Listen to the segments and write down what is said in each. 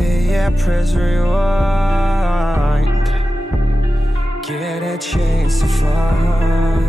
Yeah, press rewind Get a chance to find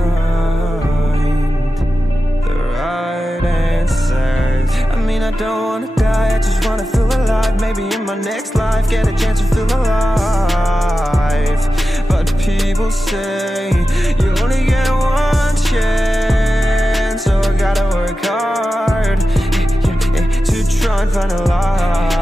the right answers. I mean, I don't wanna die, I just wanna feel alive. Maybe in my next life, get a chance to feel alive. But people say you only get one chance, so I gotta work hard to try and find a light.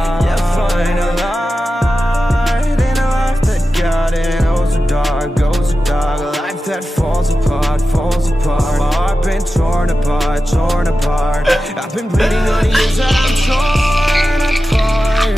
Find a light in a life that got it. Oh, so dark, goes so dark. A life that falls apart, falls apart. My heart been torn apart, torn apart. I've been bleeding on the inside, I'm torn apart.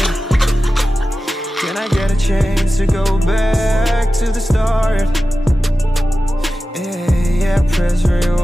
Can I get a chance to go back to the start? Yeah, yeah, press rewind.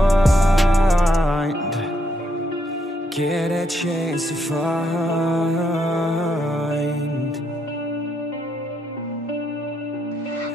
Get a chance to find.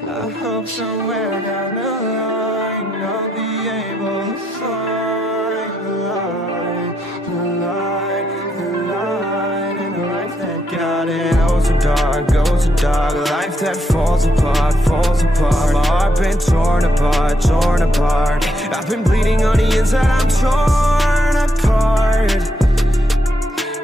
I hope somewhere down the line I'll be able to find the light, the light, the light in a life that got it. So dark, goes so dark, life that falls apart, falls apart. My heart been torn apart, torn apart. I've been bleeding on the inside, I'm torn apart.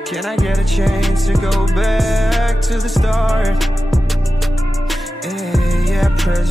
Can I get a chance to go back to the start? Yeah, yeah, press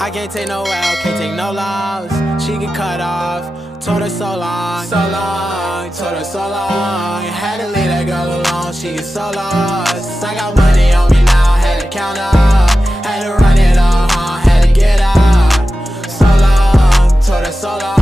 I can't take no L, can't take no loss. She get cut off. Told her so long, so long. Told her so long. Had to leave that girl alone. She is so lost. I got money on me now. Had to count up. Had to run it all. Huh? Had to get out. So long. Told her so long.